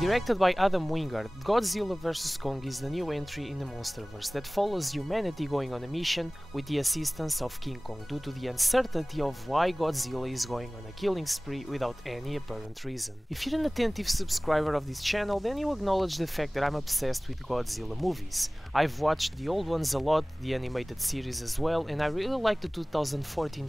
Directed by Adam Wingard, Godzilla vs. Kong is the new entry in the Monsterverse that follows humanity going on a mission with the assistance of King Kong due to the uncertainty of why Godzilla is going on a killing spree without any apparent reason. If you're an attentive subscriber of this channel, then you acknowledge the fact that I'm obsessed with Godzilla movies. I've watched the old ones a lot, the animated series as well, and I really like the 2014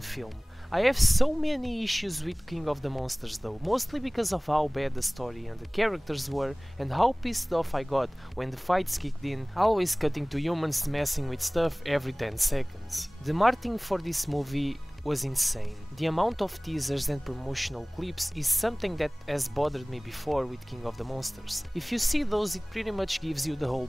film. I have so many issues with King of the Monsters though, mostly because of how bad the story and the characters were and how pissed off I got when the fights kicked in, always cutting to humans messing with stuff every 10 seconds. The marketing for this movie was insane. The amount of teasers and promotional clips is something that has bothered me before with King of the Monsters. If you see those it pretty much gives you the whole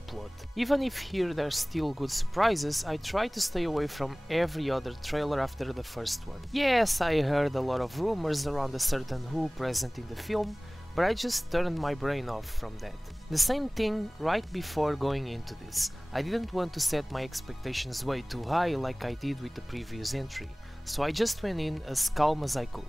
plot. Even if here there's still good surprises, I try to stay away from every other trailer after the first one. Yes, I heard a lot of rumors around a certain Who present in the film, but I just turned my brain off from that. The same thing right before going into this. I didn't want to set my expectations way too high like I did with the previous entry so I just went in as calm as I could.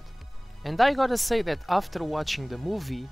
And I gotta say that after watching the movie,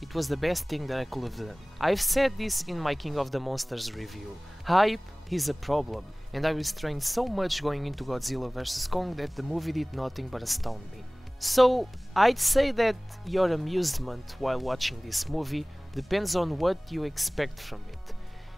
it was the best thing that I could have done. I've said this in my King of the Monsters review. Hype is a problem, and I restrained so much going into Godzilla vs Kong that the movie did nothing but astound me. So, I'd say that your amusement while watching this movie depends on what you expect from it.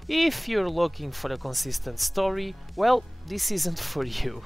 If you're looking for a consistent story, well, this isn't for you.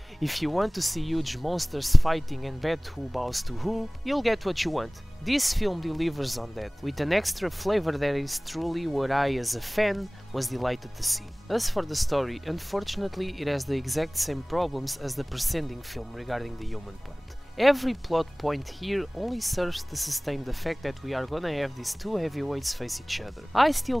If you want to see huge monsters fighting and bet who bows to who, you'll get what you want. This film delivers on that, with an extra flavor that is truly what I, as a fan, was delighted to see. As for the story, unfortunately it has the exact same problems as the preceding film regarding the human part. Every plot point here only serves to sustain the fact that we are gonna have these two heavyweights face each other. I still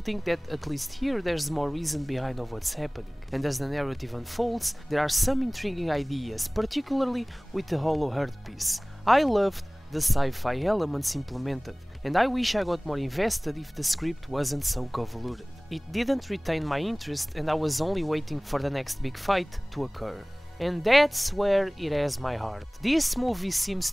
think that at least here there's more reason behind of what's happening, and as the narrative unfolds, there are some intriguing ideas, particularly with the Hollow Earth piece. I loved the sci-fi elements implemented, and I wish I got more invested if the script wasn't so convoluted. It didn't retain my interest and I was only waiting for the next big fight to occur and that's where it has my heart. This movie seems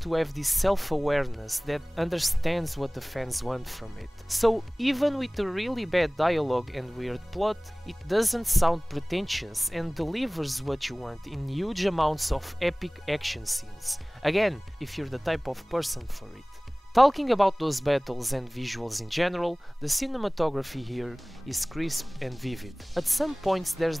to have this self-awareness that understands what the fans want from it. So even with a really bad dialogue and weird plot, it doesn't sound pretentious and delivers what you want in huge amounts of epic action scenes. Again, if you're the type of person for it. Talking about those battles and visuals in general, the cinematography here is crisp and vivid. At some points there's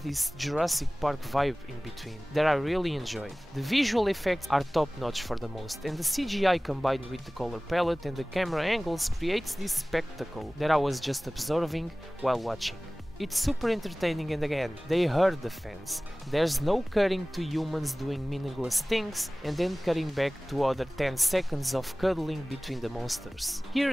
this Jurassic Park vibe in between that I really enjoyed. The visual effects are top notch for the most and the CGI combined with the color palette and the camera angles creates this spectacle that I was just observing while watching. It's super entertaining and again, they hurt the fans. There's no cutting to humans doing meaningless things and then cutting back to other 10 seconds of cuddling between the monsters. Here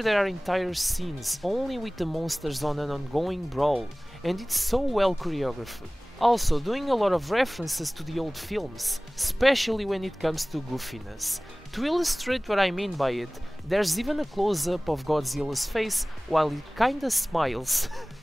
there are entire scenes only with the monsters on an ongoing brawl and it's so well choreographed. Also, doing a lot of references to the old films, especially when it comes to goofiness. To illustrate what I mean by it, there's even a close-up of Godzilla's face while he kinda smiles.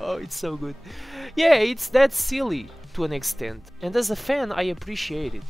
oh, it's so good. Yeah, it's that silly to an extent, and as a fan, I appreciate it.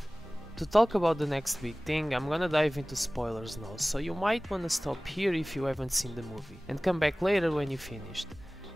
To talk about the next big thing, I'm gonna dive into spoilers now, so you might wanna stop here if you haven't seen the movie, and come back later when you finished.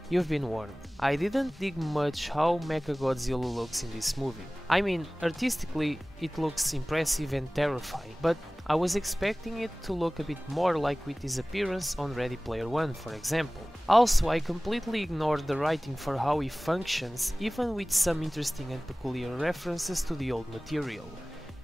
You've been warned. I didn't dig much how Mechagodzilla looks in this movie. I mean, artistically, it looks impressive and terrifying, but I was expecting it to look a bit more like with his appearance on Ready Player One, for example. Also, I completely ignored the writing for how he functions, even with some interesting and peculiar references to the old material.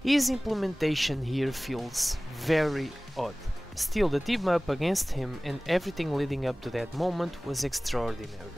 His implementation here feels very odd. Still, the team up against him and everything leading up to that moment was extraordinary.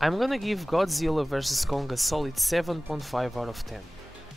I'm gonna give Godzilla vs Kong a solid 7.5 out of 10.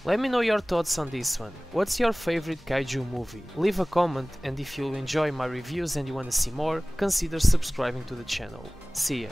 Let me know your thoughts on this one. What's your favorite kaiju movie? Leave a comment and if you enjoy my reviews and you wanna see more, consider subscribing to the channel. See ya!